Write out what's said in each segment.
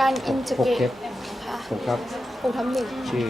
การอินทิเกรหกเคตสค่ะผมครับปูทำหนึ่งชื่อ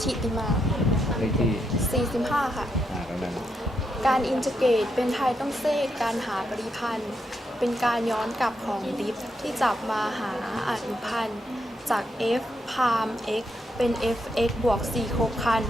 ทิติมาเลขที่45 ค่ะ อ่าดังการอินทิเกรตเป็นไทยต้องเซกการหาปริพันธ์ เป็นการย้อนกลับของดิฟที่จับมาหาอนุพันธ์ จาก f พาม x เป็น f(x) บวก4ครบคัน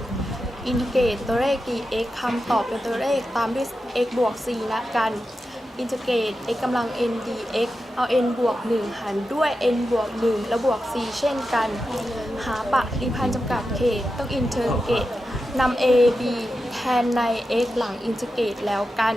อินทิเกรตตัวเลข dx คำตอบเป็นตัวเลขตามด้วย x บวก4นัดกัน อินทิเกรต x กำลัง n dx เอา n บวก 1 หารด้วย n บวก 1 แล้วบวก 4 เช่นกัน หาปริพันธ์จำกัดเขตต้องอินเทอร์เกตนำ a b แทนใน x หลังอินทิเกรตแล้วกัน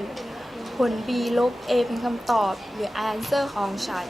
ผล b ลบ a เป็นคำตอบหรือ answer ของฉัน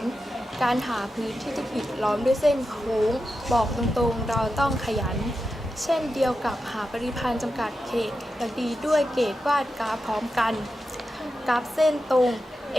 การหาพื้นที่ที่ผิดล้อมด้วยเส้นโค้ง บอกตรงๆเราต้องขยันเช่นเดียวกับหาปริพันธ์จำกัดเขตอย่างดีด้วยเกตวาดกราฟพร้อมกัน กราฟเส้นตรง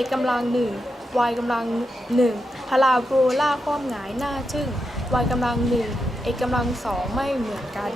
x กำลัง1 y กำลัง1พาราโบลาความหงายหน้าชึ่ง y กำลัง1 x กำลัง2ไม่เหมือนกัน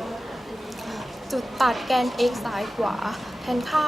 จุดตัดแกน x ซ้ายขวา แทนค่า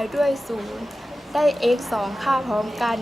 y ด้วย 0 ได้ x 2 ค่าพร้อมกัน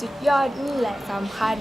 จุดยอดนี่แหละสำคัญ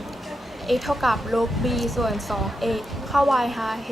x เท่ากับลบ b ส่วน 2a ค่า y หาเฮ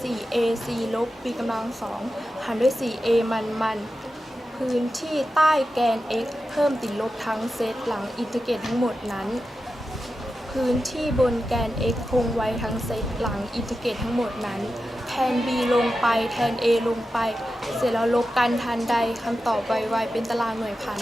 4ac ลบ b กำลัง2หารด้วย 4a มันมัน พื้นที่ใต้แกน x เพิ่มติดลบทั้งเซตหลังอินทิเกรตทั้งหมดนั้น พื้นที่บนแกน x คงไว้ทั้งเซตหลังอินทิเกรตทั้งหมดนั้นแทน b ลงไปแทน a ลงไป เสร็จแล้วลบกันทันใดคำตอบไวๆเป็นตารางหน่วยพัน